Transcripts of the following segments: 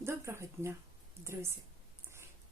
Доброго дня, друзі!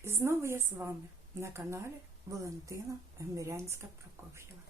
І знову я з вами на каналі Валентина Гмирянська Прокоф'єва.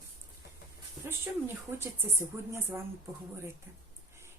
Про що мені хочеться сьогодні з вами поговорити?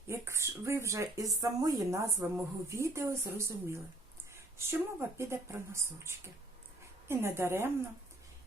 Як ви вже із самої назви мого відео зрозуміли, що мова піде про носочки. І недаремно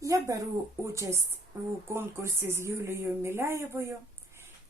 я беру участь у конкурсі з Юлією Міляєвою,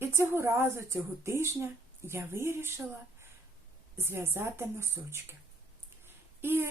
і цього разу, цього тижня, я вирішила зв'язати носочки. І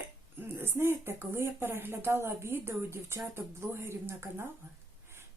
знаєте, коли я переглядала відео дівчаток-блогерів на каналах,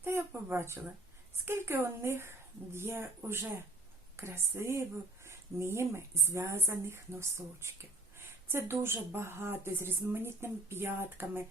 то я побачила, скільки у них є уже красиво ними зв'язаних носочків. Це дуже багато з різноманітними п'ятками,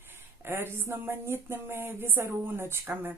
е, різноманітними візеруночками.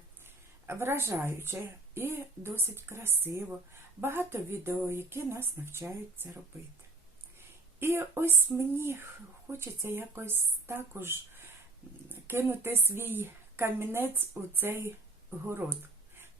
Вражаюче і досить красиво. Багато відео, які нас навчають це робити. І ось мені хочеться якось також кинути свій камінець у цей город.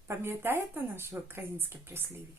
Пам'ятаєте наше українське прислів'я?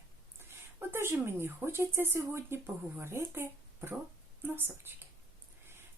Отож і мені хочеться сьогодні поговорити про носочки.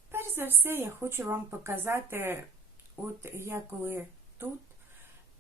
Перш за все, я хочу вам показати, от я коли тут,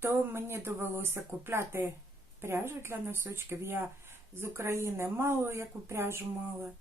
то мені довелося купляти пряжу для носочків. Я з України мало яку пряжу мала.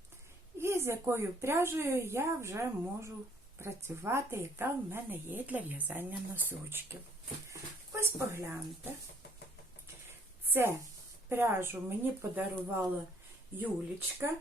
І з якою пряжею я вже можу працювати, яка в мене є для в'язання носочків. Ось погляньте. Це пряжу мені подарувала Юлічка,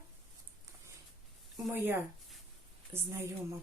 моя знайома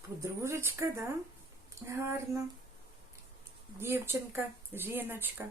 подружечка, да? гарна дівчинка, жіночка.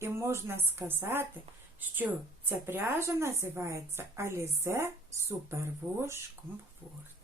І можна сказати, що ця пряжа називається Alize Superwash Comfort.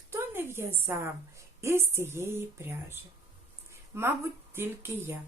Хто не в'язав із цієї пряжі? Мабуть, тільки я.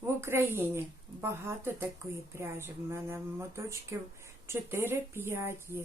В Україні багато такої пряжі. В мене моточків 4-5 є.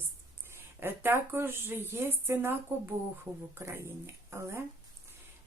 Е, Також є ціна кобоху в Україні. Але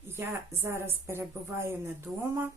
я зараз перебуваю не вдома,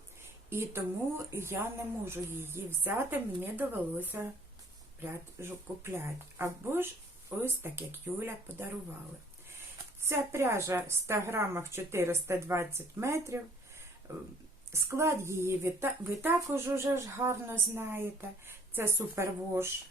і тому я не можу її взяти. Мені довелося купляти. Або ж ось так, як Юля подарувала. Ця пряжа в 100 грамах 420 метрів. Склад її ви також уже ж гарно знаєте. Це супервош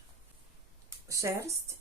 шерсть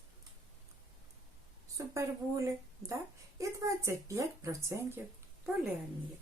суперволі, да? і 25% поліамід.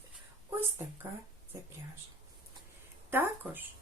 Ось така ця пряжа. Також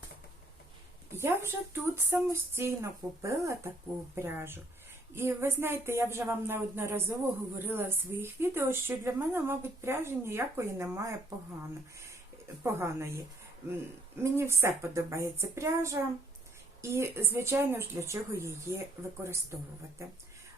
я вже тут самостійно купила таку пряжу. І ви знаєте, я вже вам неодноразово говорила в своїх відео, що для мене, мабуть, пряжі ніякої немає погано, поганої. Мені все подобається пряжа, і, звичайно ж, для чого її використовувати.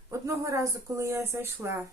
Одного разу, коли я зайшла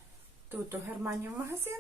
тут у Германію в магазин,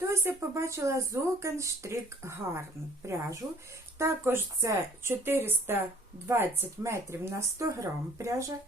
то я побачила Зокенштрік Гарн пряжу. Також це 420 метрів на 100 грам пряжа.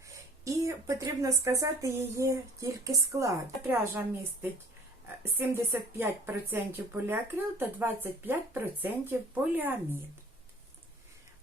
І потрібно сказати її тільки склад. Пряжа містить е, 75% поліакрил та 25% поліамід.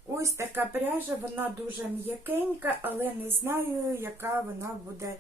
Ось така пряжа, вона дуже м'якенька, але не знаю, яка вона буде,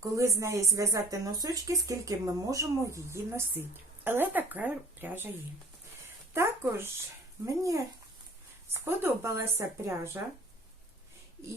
коли з неї зв'язати носочки, скільки ми можемо її носити. Але така пряжа є. Також мені сподобалася пряжа, і,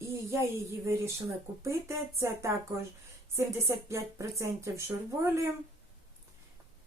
і я її вирішила купити. Це також 75% шурволі,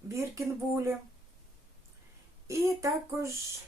біркінбулі. І також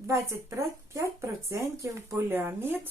25% поліамід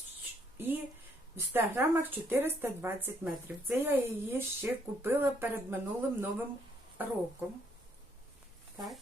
і в 100 грамах 420 метрів. Це я її ще купила перед минулим новим роком. Так,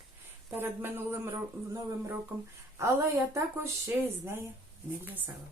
перед минулим новим роком. Але я також ще із неї не в'язала.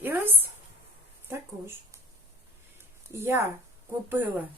І ось також я купила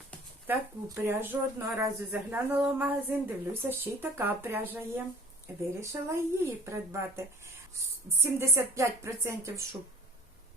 таку пряжу. Одного разу заглянула в магазин, дивлюся, ще й така пряжа є. Вирішила її придбати. 75% шу-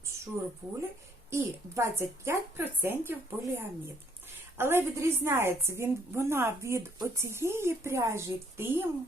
шурпулі і 25% поліамід. Але відрізняється він, вона від оцієї пряжі тим,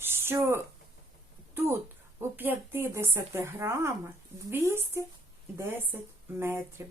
що тут у у 50 грамах 210 метрів.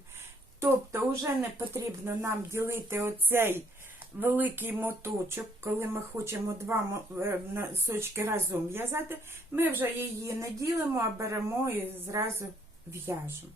Тобто, вже не потрібно нам ділити оцей великий моточок, коли ми хочемо два е, носочки разом в'язати. Ми вже її не ділимо, а беремо і зразу в'яжемо.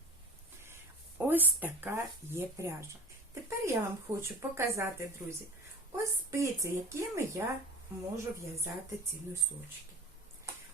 Ось така є пряжа. Тепер я вам хочу показати, друзі, ось спиці, якими я можу в'язати ці носочки.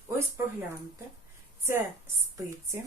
Ось погляньте, це спиці,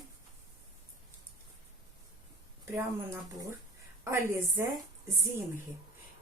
прямо набор, Алізе Зінги.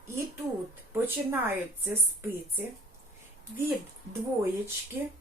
І тут починаються спиці від двоєчки,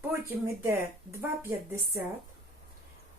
потім йде 2,50,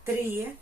3,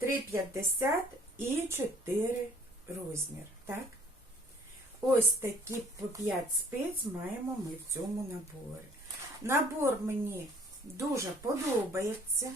3,50 і 4 розмір. Так? Ось такі по 5 спиць маємо ми в цьому наборі. Набор мені дуже подобається.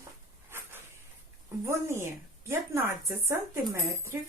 Вони 15 сантиметрів.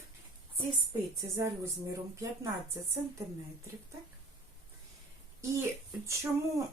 Ці спиці за розміром 15 сантиметрів, так? І чому,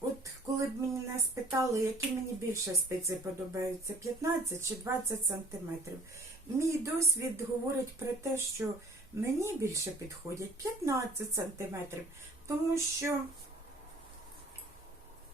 от коли б мені не спитали, які мені більше спиці подобаються, 15 чи 20 сантиметрів, мій досвід говорить про те, що мені більше підходять 15 сантиметрів, тому що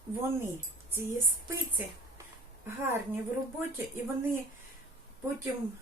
вони, ці спиці, гарні в роботі, і вони потім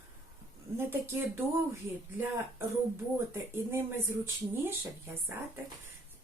не такі довгі для роботи, і ними зручніше в'язати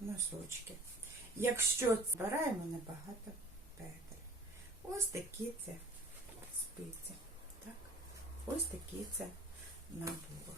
носочки. Якщо збираємо небагато петель. Ось такі це спиці. Так? Ось такий це набор.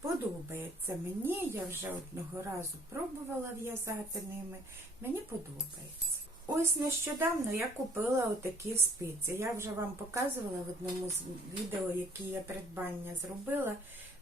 Подобається мені, я вже одного разу пробувала в'язати ними. Мені подобається. Ось нещодавно я купила отакі спиці. Я вже вам показувала в одному з відео, які я придбання зробила.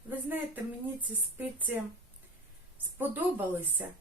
Ви знаєте, мені ці спиці сподобалися.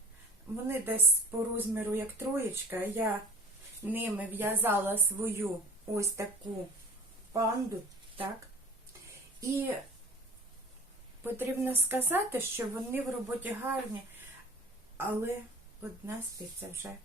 Вони десь по розміру як троєчка. Я ними в'язала свою ось таку панду, так? І потрібно сказати, що вони в роботі гарні, але одна спиця вже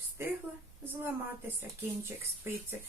встигла зламатися, кінчик спиці,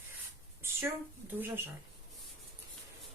що дуже жаль.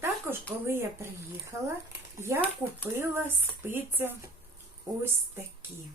Також, коли я приїхала, я купила спиці ось такі.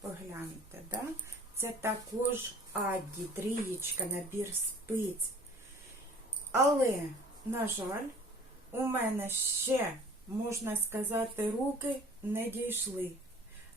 Погляньте, да? Це також Адді, трієчка, набір спиць. Але, на жаль, у мене ще, можна сказати, руки не дійшли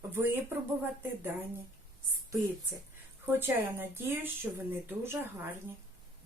випробувати дані спиці. Хоча я надію, що вони дуже гарні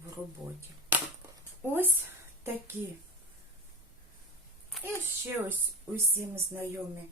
в роботі. Ось такі. І ще ось усім знайомі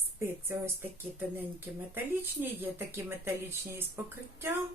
спиці. Ось такі тоненькі металічні, є такі металічні із покриттям.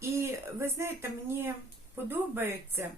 І ви знаєте, мені подобаються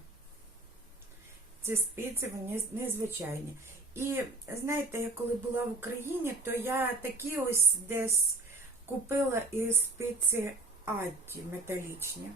ці спиці, вони незвичайні. І знаєте, я коли була в Україні, то я такі ось десь купила і спиці Адді металічні.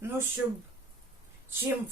Ну, щоб чим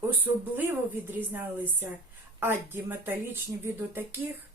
особливо відрізнялися Адді металічні від отаких,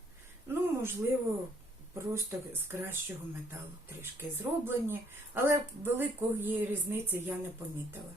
ну, можливо, просто з кращого металу трішки зроблені, але великої різниці я не помітила.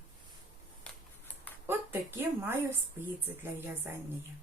От такі маю спиці для в'язання.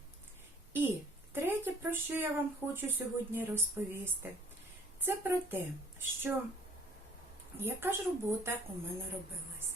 І третє, про що я вам хочу сьогодні розповісти, це про те, що яка ж робота у мене робилася.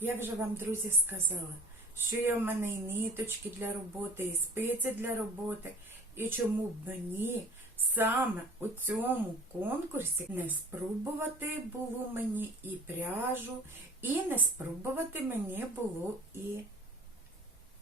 Я вже вам, друзі, сказала, що є в мене і ниточки для роботи, і спиці для роботи, і чому б мені саме у цьому конкурсі не спробувати було мені і пряжу, і не спробувати мені було і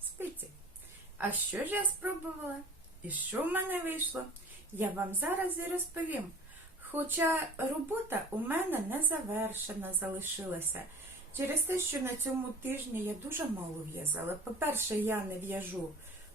спиці. А що ж я спробувала? І що в мене вийшло? Я вам зараз і розповім. Хоча робота у мене не завершена залишилася. Через те, що на цьому тижні я дуже мало в'язала. По-перше, я не в'яжу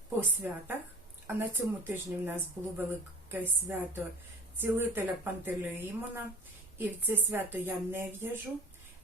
по святах, а на цьому тижні в нас було велике свято цілителя Пантелеїмона, і в це свято я не в'яжу.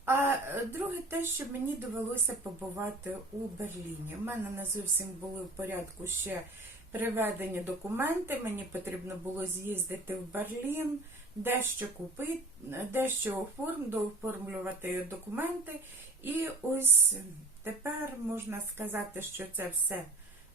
А друге, те, що мені довелося побувати у Берліні. У мене не зовсім були в порядку ще приведені документи. Мені потрібно було з'їздити в Берлін, дещо купити, дещо оформ, дооформлювати документи. І ось тепер можна сказати, що це все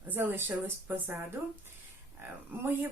залишилось позаду. Е, Мої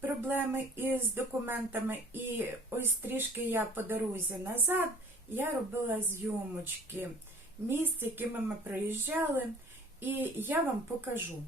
проблеми із документами, і ось трішки я по дорозі назад я робила зйомочки місць, якими ми приїжджали, і я вам покажу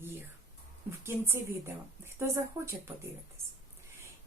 їх в кінці відео. Хто захоче подивитись.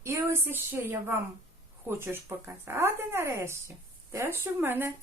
І ось іще я вам хочу ж показати нарешті те, що в мене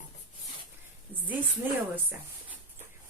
здійснилося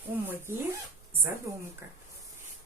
у моїх задумках.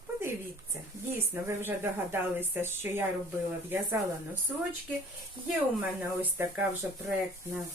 Подивіться, дійсно, ви вже догадалися, що я робила, в'язала носочки. Є у мене ось така вже проєктна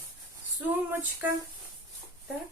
сумочка. Так?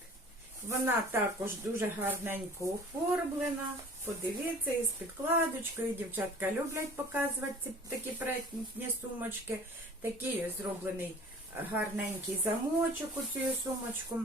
Вона також дуже гарненько оформлена. Подивіться, із підкладочкою. Дівчатка люблять показувати ці такі проєктні сумочки. Такий зроблений гарненький замочок у цю сумочку.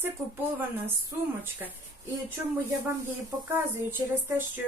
Це купована сумочка. І чому я вам її показую? Через те, що,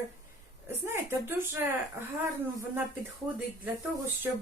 знаєте, дуже гарно вона підходить для того, щоб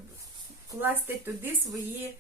класти туди свої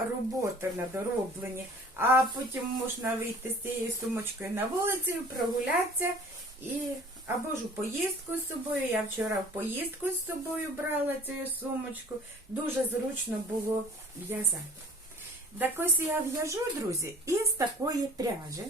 роботи надороблені. А потім можна вийти з цією сумочкою на вулицю, прогулятися і або ж у поїздку з собою. Я вчора в поїздку з собою брала цю сумочку. Дуже зручно було в'язати. Так ось я в'яжу, друзі, із такої пряжі.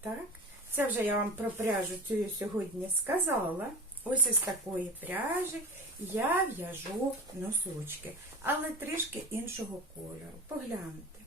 Так, це вже я вам про пряжу цю сьогодні сказала. Ось із такої пряжі я в'яжу носочки, але трішки іншого кольору. Погляньте.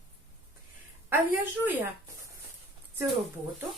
А в'яжу я цю роботу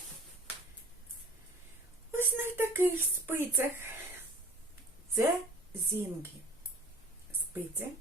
ось на таких спицях. Це зінги спиці.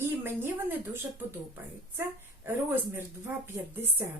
І мені вони дуже подобаються. Розмір 2,50.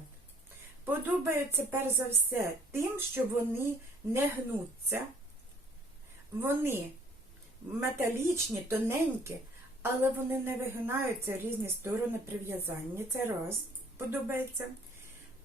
Подобаються, перш за все, тим, що вони не гнуться. Вони металічні, тоненькі, але вони не вигинаються різні сторони при в'язанні. Це раз подобається.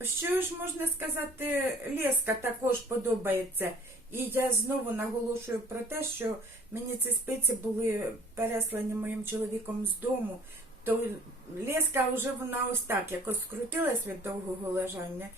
Що ж можна сказати, леска також подобається. І я знову наголошую про те, що мені ці спиці були переслані моїм чоловіком з дому, то леска вже вона ось так якось скрутилась від довгого лежання.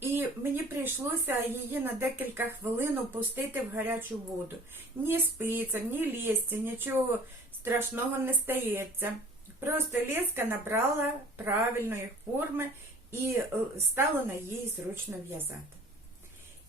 І мені прийшлося її на декілька хвилин опустити в гарячу воду. Ні спицям, ні лісці, нічого страшного не стається. Просто леска набрала правильної форми і е, стало на їй зручно в'язати.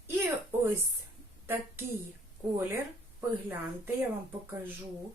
І ось такий колір, погляньте, я вам покажу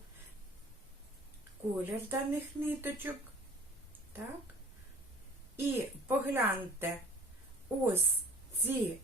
колір даних ниточок. Так. І погляньте ось ці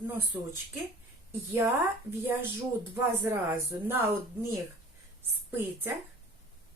носочки. Я в'яжу два зразу на одних спицях,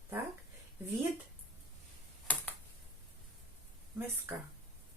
так, від миска.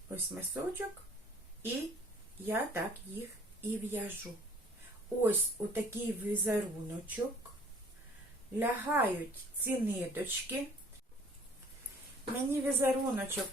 Ось мисочок, і я так їх і в'яжу. Ось у такий візеруночок лягають ці ниточки. Мені візеруночок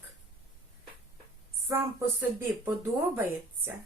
сам по собі подобається,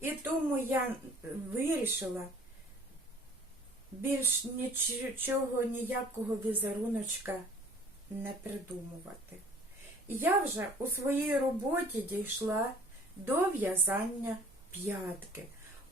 і тому я вирішила більш нічого, ніякого візеруночка не придумувати. Я вже у своїй роботі дійшла до в'язання п'ятки.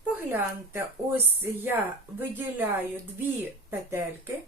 Погляньте, ось я виділяю дві петельки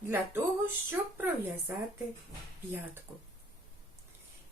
для того, щоб пров'язати п'ятку.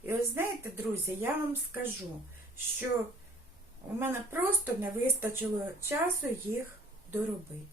І ось знаєте, друзі, я вам скажу, що у мене просто не вистачило часу їх доробити.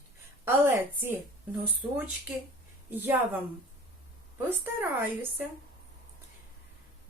Але ці носочки я вам постараюся,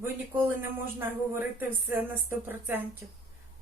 бо ніколи не можна говорити все на 100%.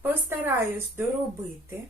Постараюсь доробити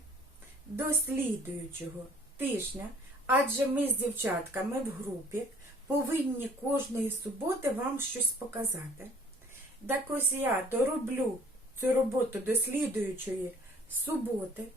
до слідуючого тижня, адже ми з дівчатками в групі повинні кожної суботи вам щось показати. Так ось я дороблю цю роботу до слідуючої суботи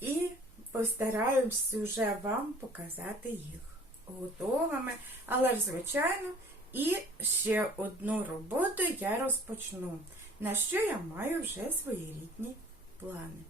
і постараюсь вже вам показати їх готовими. Але ж, звичайно, і ще одну роботу я розпочну, на що я маю вже своєрідні плани.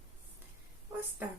Ось так.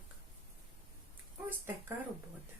Ось така робота.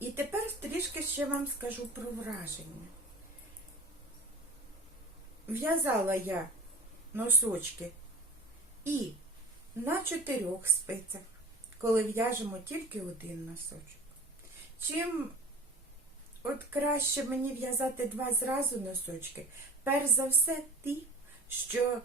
І тепер трішки ще вам скажу про враження. В'язала я носочки і на чотирьох спицях, коли в'яжемо тільки один носочок. Чим от краще мені в'язати два зразу носочки, перш за все ті, що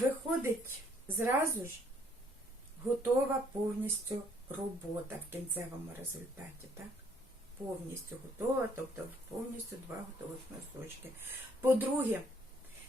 виходить зразу ж готова повністю робота в кінцевому результаті, так? Повністю готова, тобто повністю два готових носочки. По-друге,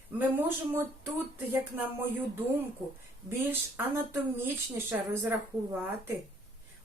ми можемо тут, як на мою думку, більш анатомічніше розрахувати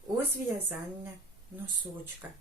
ось в'язання носочка.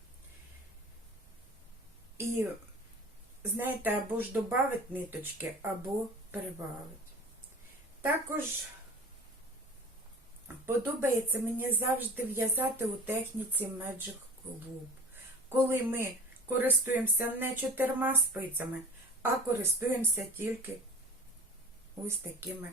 І, знаєте, або ж додавить ниточки, або прибавить. Також подобається мені завжди в'язати у техніці Magic Club, коли ми користуємося не чотирма спицями, а користуємося тільки ось такими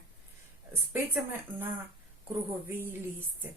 спицями на круговій лісці.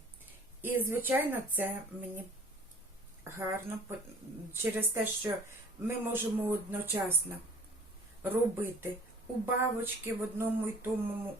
І, звичайно, це мені гарно через те, що ми можемо одночасно робити убавочки в одному і тому,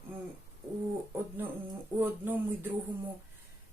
у одному, у одному і другому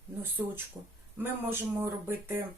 носочку. Ми можемо робити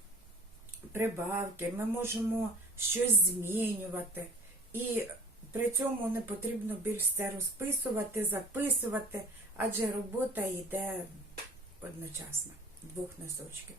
прибавки, ми можемо щось змінювати. І при цьому не потрібно більш це розписувати, записувати, адже робота йде одночасно, двох носочків.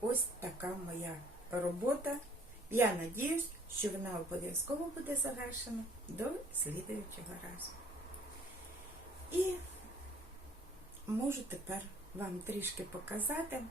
Ось така моя робота. Я надіюсь, що вона обов'язково буде завершена до слідуючого разу. І можу тепер вам трішки показати,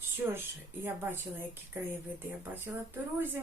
що ж я бачила, які краєвиди я бачила в дорозі.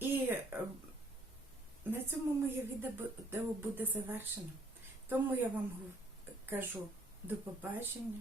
І е, на цьому моє відео буде завершено. Тому я вам кажу до побачення.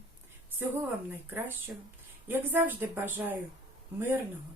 Всього вам найкращого. Як завжди, бажаю мирного,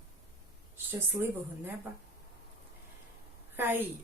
щасливого неба. Хай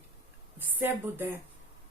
все буде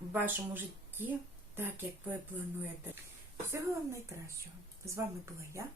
в вашому житті так, як ви плануєте. Всього вам найкращого. З вами була я,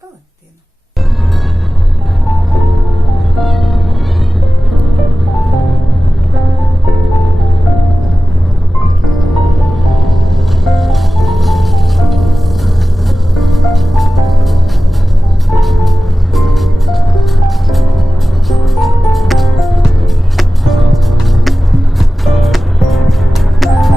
Валентина.